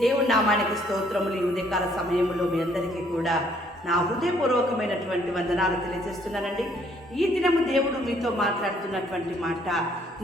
దేవుడి నామానికి స్తోత్రములు. ఈ ఉదయకాల సమయంలో మీ అందరికీ కూడా నా హృదయపూర్వకమైనటువంటి వందనాలు తెలియజేస్తున్నానండి. ఈ దినము దేవుడు మీతో మాట్లాడుతున్నటువంటి మాట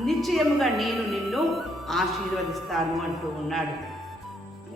నిశ్చయముగా నేను నిన్ను ఆశీర్వదిస్తాను అంటూ ఉన్నాడు.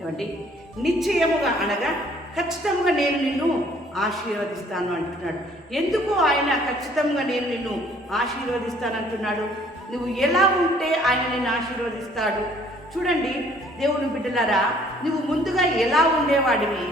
ఏమండి? నిశ్చయముగా అనగా ఖచ్చితంగా నేను నిన్ను ఆశీర్వదిస్తాను అంటున్నాడు. ఎందుకు ఆయన ఖచ్చితంగా నేను నిన్ను ఆశీర్వదిస్తాను అంటున్నాడు నువ్వు ఎలా ఉంటే ఆయన నిన్ను ఆశీర్వదిస్తాడు? చూడండి దేవుని బిడ్డలారా నువ్వు ముందుగా ఎలా ఉండేవాడివి?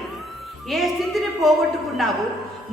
ఏ స్థితిని పోగొట్టుకున్నావు?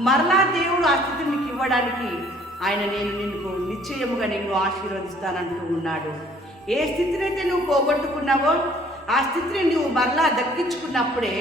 మరలా దేవుడు ఆ స్థితిని నీకు ఇవ్వడానికి ఆయన నేను నిన్ను నిశ్చయముగా నిన్ను ఆశీర్వదిస్తానంటూ ఉన్నాడు. ఏ స్థితిని అయితే నువ్వు పోగొట్టుకున్నావో ఆ స్థితిని నువ్వు మరలా దక్కించుకున్నప్పుడే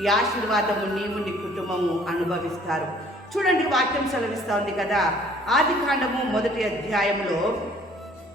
ఈ ఆశీర్వాదము నీవు నీ కుటుంబము అనుభవిస్తారు. చూడండి వాక్యం సెలవిస్తూ ఉంది కదా ఆది కాండము మొదటి అధ్యాయంలో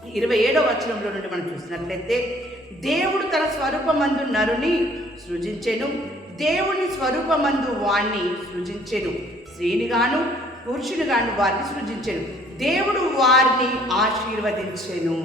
ఇరవై ఏడో వచనంలో నుండి మనం చూసినట్లయితే దేవుడు తన స్వరూపమందు నరుని సృజించెను. దేవుని స్వరూపమందు వాణ్ణి సృజించెను. స్త్రీనిగాను పురుషునిగాను వారిని సృజించెను. దేవుడు వారిని ఆశీర్వదించెను.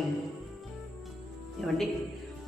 ఏమండి?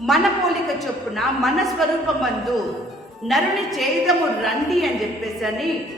మన పోలిక చొప్పున మన స్వరూపమందు నరుని చేయదము రండి అని చెప్పేసి అని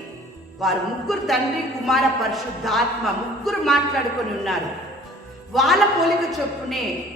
వారు ముగ్గురు తండ్రి కుమార పరిశుద్ధాత్మ ముగ్గురు మాట్లాడుకొని ఉన్నారు. వాళ్ళ పోలిక చొప్పునే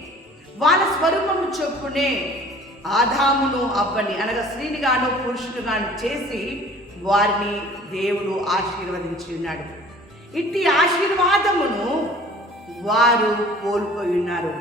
వాళ్ళ స్వరూపము చొప్పునే ఆదామును అవ్వని అనగా స్త్రీని గాను పురుషుని గాను చేసి వారిని దేవుడు ఆశీర్వదించి ఉన్నాడు. ఇట్టి ఆశీర్వాదమును వారు కోల్పోయి ఉన్నారు.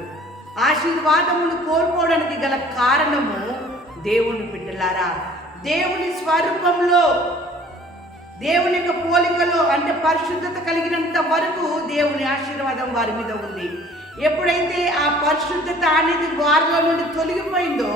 ఆశీర్వాదమును కోల్పోవడానికి గల కారణము దేవుని బిడ్డలారా. దేవుని స్వరూపంలో దేవుని యొక్క పోలికలో అంటే పరిశుద్ధత కలిగినంత వరకు దేవుని ఆశీర్వాదం వారి మీద ఉంది. ఎప్పుడైతే ఆ పరిశుద్ధత అనేది వారిలో నుండి తొలగిపోయిందో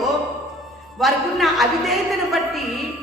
వారికున్న అవిధేయతను బట్టి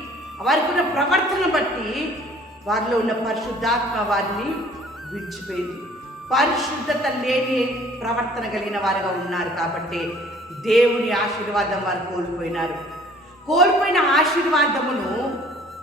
వారికున్న ప్రవర్తన బట్టి వారిలో ఉన్న పరిశుద్ధాత్మ వారిని విడిచిపోయింది పరిశుద్ధత లేని ప్రవర్తన కలిగిన వారుగా ఉన్నారు కాబట్టి దేవుని ఆశీర్వాదం వారు కోల్పోయినారు. కోల్పోయిన ఆశీర్వాదమును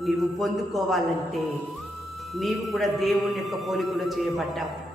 నీవు పొందుకోవాలంటే నీవు కూడా దేవుని యొక్క పోలికలో చేయబడ్డావు.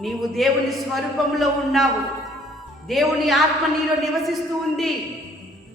నీవు దేవుని స్వరూపంలో ఉన్నావు. దేవుని ఆత్మ నీలో నివసిస్తూ ఉంది.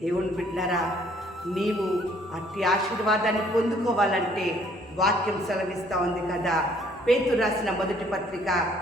దేవుని బిడ్డలారా నీవు అట్టి ఆశీర్వాదాన్ని పొందుకోవాలంటే వాక్యం సెలవిస్తూ ఉంది కదా. పేతు రాసిన మొదటి పత్రిక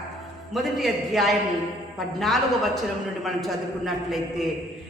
మొదటి అధ్యాయము పద్నాలుగో వచనం నుండి మనం చదువుకున్నట్లయితే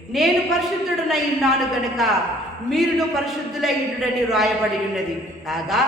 నేను పరిశుద్ధుడనై ఉన్నాను గనుక మీరును పరిశుద్ధులై ఉండుడని రాయబడి ఉన్నది. కాగా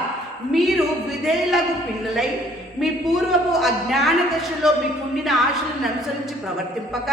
మీరు విధేయులకు పిల్లలై మీ పూర్వపు అజ్ఞాన దశలో మీకుండిన ఆశలను అనుసరించి ప్రవర్తింపక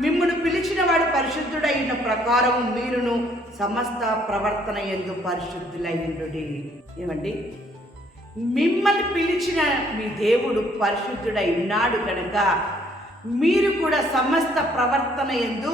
మిమ్మల్ని పిలిచిన వాడు పరిశుద్ధుడైన ప్రకారం మీరును సమస్త ప్రవర్తన ఎందు పరిశుద్ధులయ్యుడి ఏమండి? మిమ్మల్ని పిలిచిన మీ దేవుడు పరిశుద్ధుడై ఉన్నాడు కనుక మీరు కూడా సమస్త ప్రవర్తన ఎందు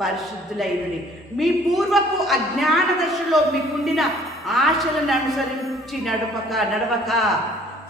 పరిశుద్ధులైనని. మీ పూర్వపు అజ్ఞాన దశలో మీకుండిన ఆశలను అనుసరించి నడపక నడవక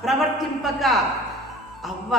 ప్రవర్తింపక అవ్వ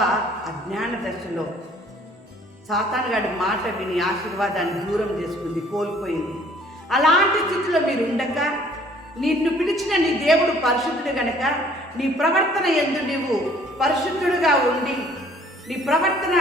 అజ్ఞాన దశలో సాతానుగాడి మాట విని ఆశీర్వాదాన్ని దూరం చేసుకుంది కోల్పోయింది. అలాంటి స్థితిలో మీరు ఉండక నిన్ను పిలిచిన నీ దేవుడు పరిశుద్ధుడు గనక నీ ప్రవర్తన ఎందు నీవు పరిశుద్ధుడుగా ఉండి నీ ప్రవర్తన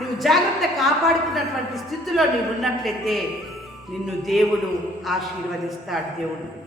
నువ్వు జాగ్రత్త కాపాడుకున్నటువంటి స్థితిలో నీవు ఉన్నట్లయితే నిన్ను దేవుడు ఆశీర్వదిస్తాడు దేవుడు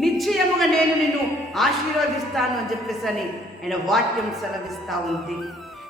నిశ్చయముగా నేను నిన్ను ఆశీర్వదిస్తాను అని చెప్పేసి అని ఆయన వాక్యం సెలవిస్తూ ఉంది.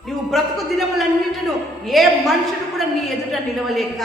నువ్వు బ్రతుకు దినములన్నింటిను ఏ మనుషుడు కూడా నీ ఎదుట నిలవలేక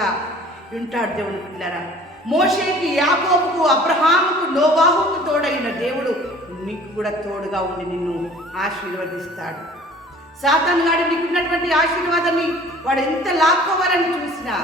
ఉంటాడు దేవుడు పిల్లరా. మోషేకి యాకోబుకు అబ్రహాముకు నోవాహుకు తోడైన దేవుడు నీకు కూడా తోడుగా ఉండి నిన్ను ఆశీర్వదిస్తాడు. సాతాన్ గాడు నీకున్నటువంటి ఆశీర్వాదాన్ని వాడు ఎంత లాక్కోవాలని చూసినా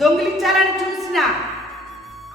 దొంగిలించాలని చూసినా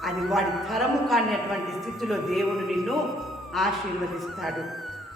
అది వాడి తరము కానిటువంటి స్థితిలో దేవుడు నిన్ను ఆశీర్వదిస్తాడు.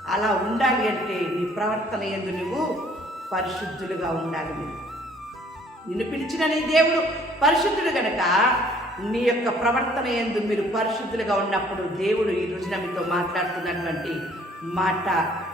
అలా ఉండాలి అంటే నీ ప్రవర్తన ఎందు నువ్వు పరిశుద్ధులుగా ఉండాలి. నువ్వు నిన్ను పిలిచిన నీ దేవుడు పరిశుద్ధుడు గనక నీ యొక్క ప్రవర్తన ఎందు మీరు పరిశుద్ధులుగా ఉన్నప్పుడు దేవుడు ఈ రోజున మీతో మాట్లాడుతున్నటువంటి మాట.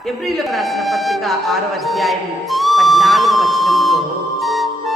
ఎబ్రిలో రాసిన పత్రిక ఆరో అధ్యాయం పద్నాలుగు వచనంలో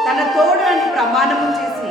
తన తోడు అని ప్రమాణము చేసి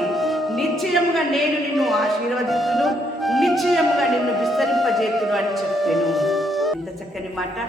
నిశ్చయముగా నేను నిన్ను ఆశీర్వదిస్తును నిశ్చయముగా నిన్ను విస్తరింపజేతును అని చెప్పాను. ఇంత చక్కని మాట.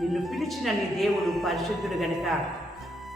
నిన్ను పిలిచిన నీ దేవుడు పరిశుద్ధుడు గనక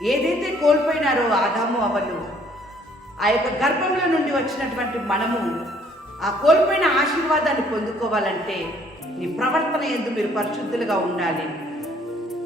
ఏదైతే కోల్పోయినారో ఆదాము అవలు ఆ యొక్క గర్భంలో నుండి వచ్చినటువంటి మనము ఆ కోల్పోయిన ఆశీర్వాదాన్ని పొందుకోవాలంటే నీ ప్రవర్తన ఎందు మీరు పరిశుద్ధులుగా ఉండాలి.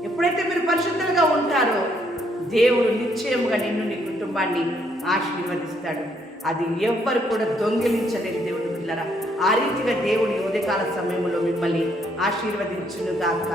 ఎప్పుడైతే మీరు పరిశుద్ధులుగా ఉంటారో దేవుడు నిశ్చయముగా నిన్ను నీ కుటుంబాన్ని ఆశీర్వదిస్తాడు. అది ఎవ్వరు కూడా దొంగిలించలేదు దేవుడు పిల్లరా ఆ రీతిగా దేవుడు ఉదయకాల సమయంలో మిమ్మల్ని ఆశీర్వదించునుగాక.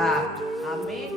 ఆమె